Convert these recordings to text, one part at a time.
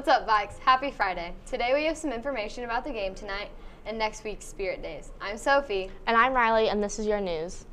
What's up, Vikes? Happy Friday. Today we have some information about the game tonight and next week's Spirit Days. I'm Sophie. And I'm Riley, and this is your news.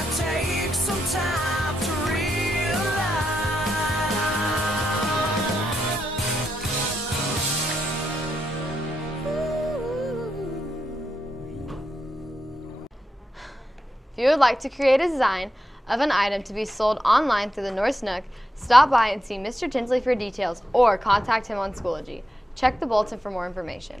You would like to create a design of an item to be sold online through the North Nook, stop by and see Mr. Tinsley for details or contact him on Schoology. Check the bulletin for more information.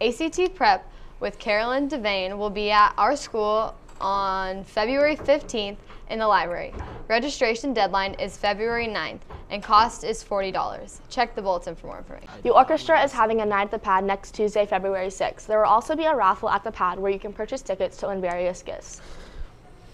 ACT Prep with Carolyn Devane will be at our school on February 15th in the library. Registration deadline is February 9th and cost is $40. Check the bulletin for more information. The orchestra is having a night at the pad next Tuesday, February 6th. There will also be a raffle at the pad where you can purchase tickets to win various gifts.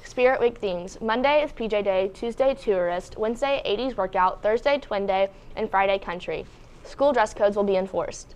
Spirit Week themes. Monday is PJ Day, Tuesday Tourist, Wednesday 80s Workout, Thursday Twin Day, and Friday Country. School dress codes will be enforced.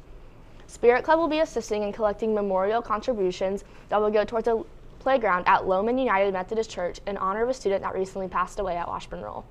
Spirit Club will be assisting in collecting memorial contributions that will go towards a playground at Lowman United Methodist Church in honor of a student that recently passed away at Washburn Rural.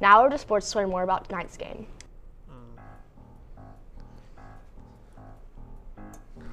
Now over to sports to learn more about tonight's game.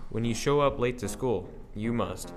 When you show up late to school, you must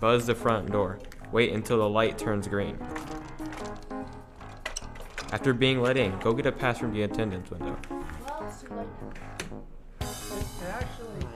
buzz the front door. Wait until the light turns green. After being let in, go get a pass from the attendance window.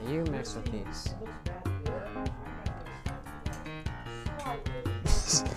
you mix with these.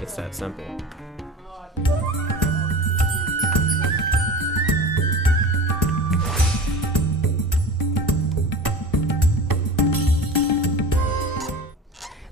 It's that simple.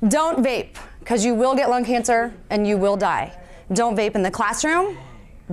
Don't vape, because you will get lung cancer and you will die. Don't vape in the classroom.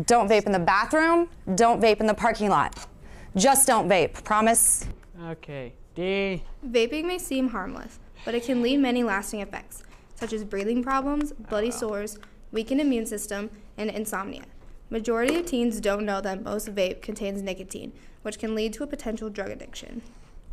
Don't vape in the bathroom. Don't vape in the parking lot. Just don't vape. Promise? Okay. D. Vaping may seem harmless, but it can leave many lasting effects, such as breathing problems, bloody ah. sores, weakened immune system, and insomnia. Majority of teens don't know that most vape contains nicotine, which can lead to a potential drug addiction.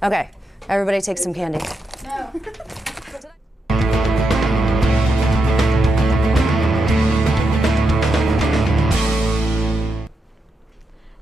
Okay, everybody take some candy. No.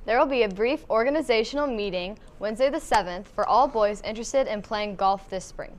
There will be a brief organizational meeting Wednesday the 7th for all boys interested in playing golf this spring.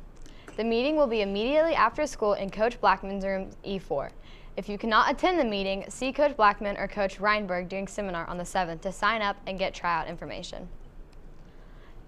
The meeting will be immediately after school in Coach Blackman's room E4. If you cannot attend the meeting, see Coach Blackman or Coach Reinberg during seminar on the 7th to sign up and get tryout information.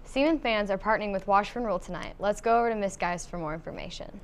Seaman fans are partnering with Washburn Rural tonight. Let's go over to Miss Geist for more information.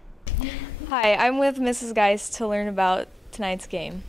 Hi, I'm with Mrs. Geist to learn about tonight's game.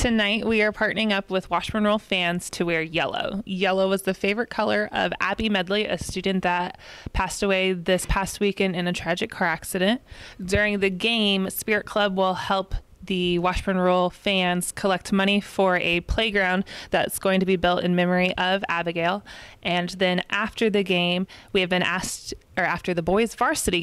Tonight, we are partnering up with Washburn Rural fans to wear yellow. Yellow was the favorite color of Abby Medley, a student that passed away this past weekend in a tragic car accident. During the game, Spirit Club will help the Washburn Rural fans collect money for a playground that's going to be built in memory of Abigail. And then after the game, we have been asked, or after the boys' varsity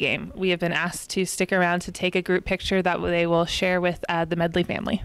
game, we have been asked to stick around to take a group picture that they will share with uh, the Medley family.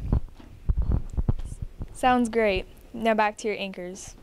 Sounds great. Now back to your anchors.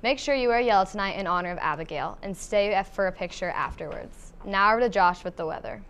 Make sure you wear yellow tonight in honor of Abigail and stay for a picture afterwards. Now over to Josh with the weather.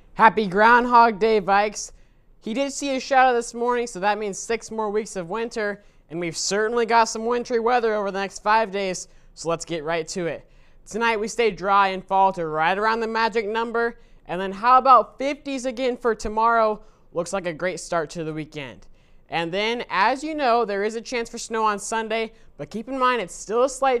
Happy Groundhog Day, Vikes. He did see a shadow this morning, so that means six more weeks of winter, and we've certainly got some wintry weather over the next five days, so let's get right to it. Tonight we stay dry and fall to right around the magic number, and then how about 50s again for tomorrow? Looks like a great start to the weekend. And then, as you know, there is a chance for snow on Sunday, but keep in mind it's still a slight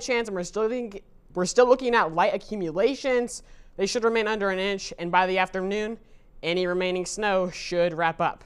chance, and we're still looking, we're still looking at light accumulations. They should remain under an inch, and by the afternoon, any remaining snow should wrap up.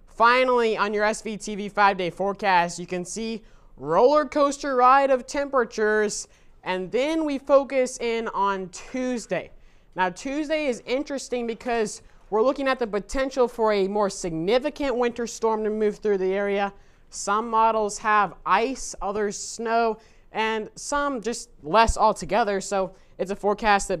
Finally, on your SVTV five day forecast, you can see roller coaster ride of temperatures, and then we focus in on Tuesday. Now, Tuesday is interesting because we're looking at the potential for a more significant winter storm to move through the area. Some models have ice, others snow, and some just less altogether, so it's a forecast that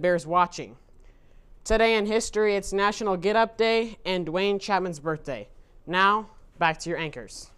bears watching. Today in history, it's National Get Up Day and Duane Chapman's birthday. Now, back to your anchors.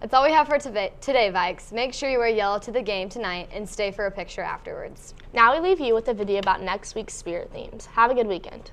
That's all we have for today, today, Vikes. Make sure you wear yellow to the game tonight and stay for a picture afterwards. Now we leave you with a video about next week's spirit themes. Have a good weekend.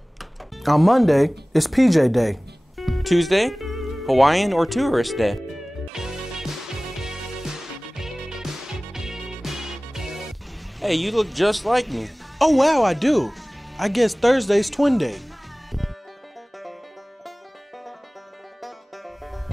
On Monday, it's PJ Day. Tuesday, Hawaiian or Tourist Day. Hey, you look just like me. Oh, wow, I do. I guess Thursday's Twin Day.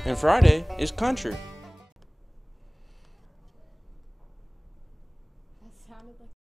And Friday is Country.